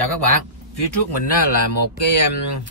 Chào các bạn, phía trước mình là một cái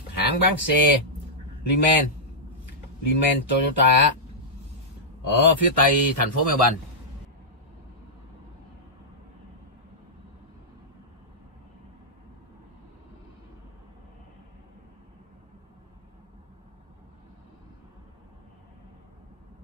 hãng bán xe Liman Liman Toyota ở phía tây thành phố Melbourne.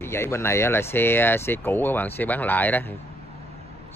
Cái dãy bên này là xe xe cũ các bạn, xe bán lại đó.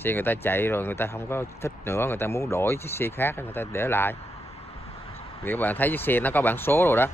Xe người ta chạy rồi người ta không có thích nữa, người ta muốn đổi chiếc xe khác người ta để lại. Vì các bạn thấy chiếc xe nó có bản số rồi đó.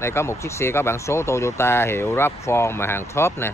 Đây có một chiếc xe có bản số Toyota hiệu RAV4 mà hàng top nè.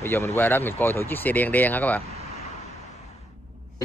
Bây giờ mình qua đó mình coi thử chiếc xe đen đen á các bạn.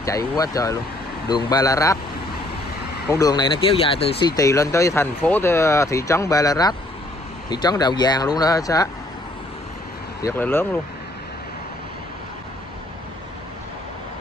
Chạy quá trời luôn. Đường Ballarat. Con đường này nó kéo dài từ City lên tới thành phố tới thị trấn Ballarat. Thị trấn Đào Vàng luôn đó xa. Thiệt là lớn luôn.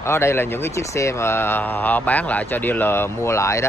Ở đây là những cái chiếc xe mà họ bán lại cho dealer mua lại đó.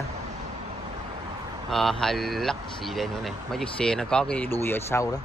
À, hay lắc gì đây nữa này. Mấy chiếc xe nó có cái đuôi ở sau đó.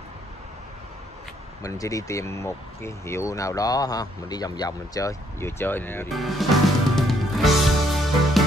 Mình sẽ đi tìm một cái hiệu nào đó ha. Mình đi vòng vòng mình chơi. Vừa chơi vừa đi. Dạ.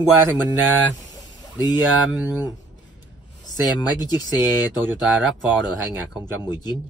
Hôm qua thì mình uh, đi um, xem mấy cái chiếc xe Toyota RAV4 2019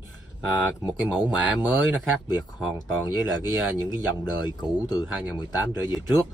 à, một cái mẫu mã mới nó khác biệt hoàn toàn với là cái à, những cái dòng đời cũ từ 2018 trở về trước.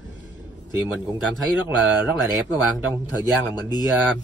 Thì mình cũng cảm thấy rất là rất là đẹp các bạn. Trong thời gian là mình đi uh,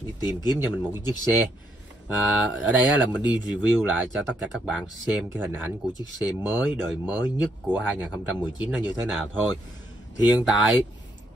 đi tìm kiếm cho mình một cái chiếc xe. À, ở đây là mình đi review lại cho tất cả các bạn xem cái hình ảnh của chiếc xe mới đời mới nhất của 2019 nó như thế nào thôi. Thì hiện tại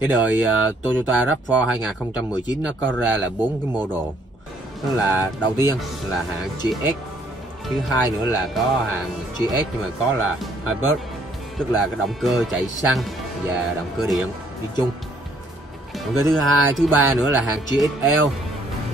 cái đời uh, Toyota RAV4 2019 nó có ra là bốn cái model. Đó là đầu tiên là hạng GX thứ hai nữa là có hàng GX nhưng mà có là hybrid tức là cái động cơ chạy xăng và động cơ điện đi chung. Động cơ thứ hai thứ ba nữa là hàng GXL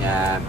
và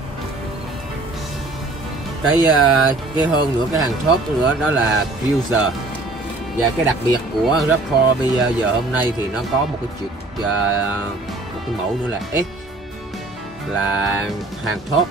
cái uh, cái hơn nữa cái hàng top nữa đó là Cruiser và cái đặc biệt của RAV4 bây giờ, giờ hôm nay thì nó có một cái chuyện uh, ờ, một cái mẫu nữa là X. Là hàng top.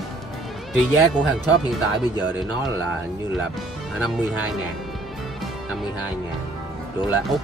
Trị giá của hàng top hiện tại bây giờ thì nó là như là 52 ngàn. 52 ngàn đô la Úc.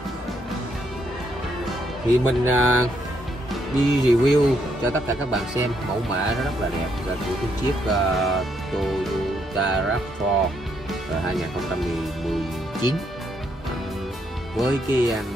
Thì mình uh, đi review cho tất cả các bạn xem. Mẫu mã rất là đẹp. Là của cái chiếc uh, Toyota RAV4 2019 với cái um,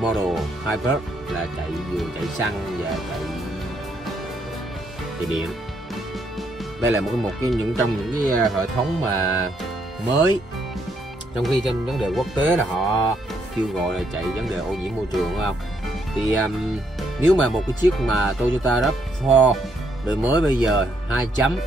model hybrid là chạy vừa chạy xăng và chạy chạy điện. Đây là một cái một cái những trong những cái uh, hệ thống mà mới. Trong khi trên vấn đề quốc tế là họ kêu gọi là chạy vấn đề ô nhiễm môi trường không? Thì um, nếu mà một cái chiếc mà Toyota RAV4 đời mới bây giờ hai chấm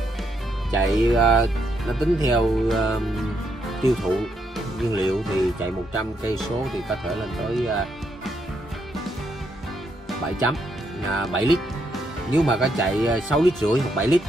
chạy uh, nó tính theo uh, tiêu thụ nhiên liệu thì chạy 100 cây số thì có thể lên tới à, 7 chấm à, uh, 7 lít. Nếu mà có chạy à, 6 lít rưỡi hoặc 7 lít.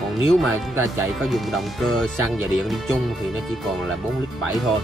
Còn nếu mà chúng ta chạy có dùng động cơ xăng và điện đi chung thì nó chỉ còn là 4 lít 7 thôi.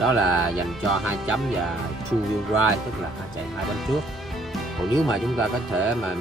Đó là dành cho hai chấm và two wheel drive tức là chạy hai bánh trước. Còn nếu mà chúng ta có thể mà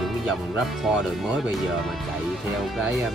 những cái dòng RAV4 đời mới bây giờ mà chạy theo cái um,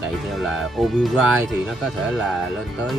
chạy theo là all wheel drive thì nó có thể là lên tới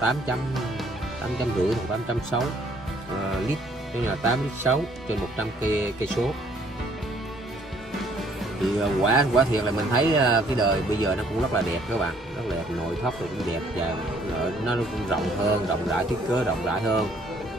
8 chấm 8 chấm rưỡi hoặc 8 chấm 6 uh, lít tức là 8 lít 6 trên 100 cây cây số. Thì ờ, quả quả thiệt là mình thấy ờ, cái đời bây giờ nó cũng rất là đẹp các bạn. Rất là đẹp nội thất thì cũng đẹp và nó cũng rộng hơn rộng rãi thiết kế rộng rãi hơn.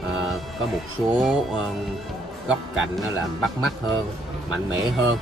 À, có một số uh, góc cạnh nó làm bắt mắt hơn mạnh mẽ hơn.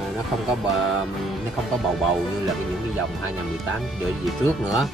À, nó không có bờ, nó không có bầu bầu như là những cái dòng 2018 đợi gì trước nữa.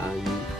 À,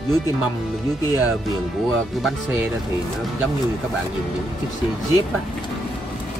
dưới cái mâm dưới cái ờ, viền của ờ, cái bánh xe đó thì nó giống như các bạn nhìn những chiếc xe Jeep á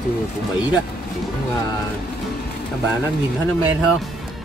của Mỹ đó. Thì cũng uh, các bạn nó nhìn thấy nó men hơn.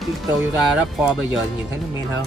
Cái Toyota RAV4 bây giờ nhìn thấy nó men hơn.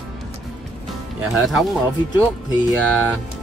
Và hệ thống ở phía trước thì uh,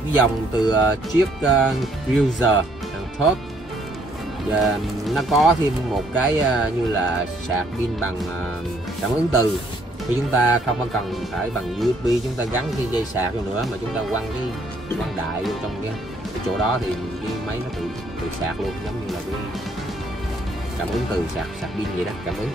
cái dòng từ uh, chiếc uh, Cruiser đằng top. Và nó có thêm một cái uh, như là sạc pin bằng uh, cảm ứng từ thì chúng ta không có cần phải bằng USB chúng ta gắn cái dây sạc vô nữa mà chúng ta quăng cái quăng đại vô trong cái, cái chỗ đó thì cái máy nó tự tự sạc luôn giống như là cái cảm ứng từ sạc sạc pin vậy đó cảm ứng.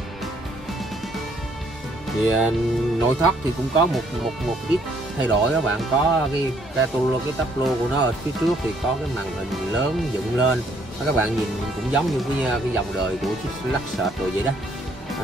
Thì ờ, nội thất thì cũng có một một một ít thay đổi các bạn. Có cái catalog cái tắp lô của nó ở phía trước thì có cái màn hình lớn dựng lên. Các bạn nhìn cũng giống như cái ờ, cái dòng đời của chiếc Luxor rồi vậy đó.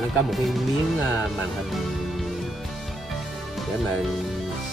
Nó có một cái miếng ờ, màn hình để mà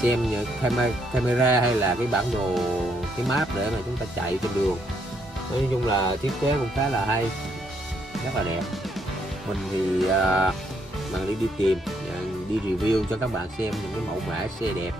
xem camera hay là cái bản đồ cái map để mà chúng ta chạy trên đường. Nói chung là thiết kế cũng khá là hay rất là đẹp. Mình thì à, uh, bằng đi đi tìm à, đi review cho các bạn xem những cái mẫu mã xe đẹp.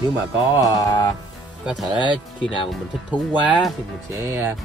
Nếu mà có uh, có thể khi nào mà mình thích thú quá thì mình sẽ uh,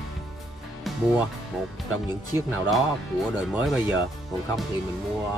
mua một trong những chiếc nào đó của đời mới bây giờ. Còn không thì mình mua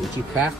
những chiếc khác.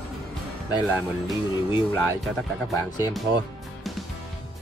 Đây là mình đi review lại cho tất cả các bạn xem thôi.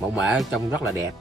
Mẫu mã trông rất là đẹp.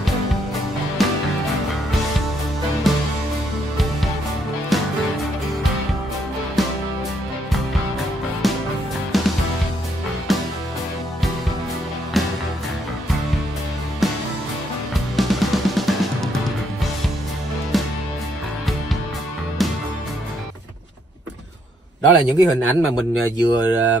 Đó là những cái hình ảnh mà mình à, vừa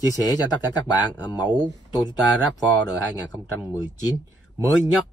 chia sẻ cho tất cả các bạn. Ờ, mẫu Toyota RAV4 đời 2019 mới nhất.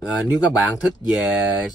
À, nếu các bạn thích về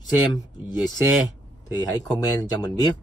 xem về xe thì hãy comment cho mình biết.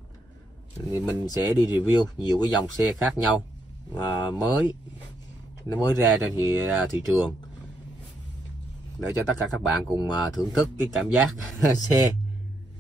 Thì mình sẽ đi review nhiều cái dòng xe khác nhau à, mới nó mới ra trên thị, à, thị trường. Để cho tất cả các bạn cùng à, thưởng thức cái cảm giác xe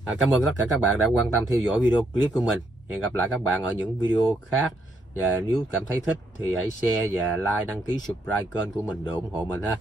à, cảm ơn tất cả các bạn đã quan tâm theo dõi video clip của mình. Hẹn gặp lại các bạn ở những video khác. Và nếu cảm thấy thích thì hãy share và like đăng ký subscribe kênh của mình để ủng hộ mình ha.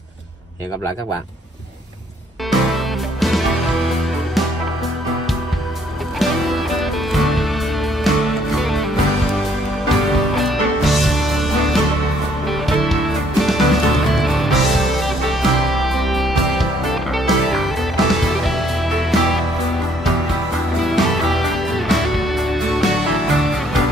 Hẹn gặp lại các bạn.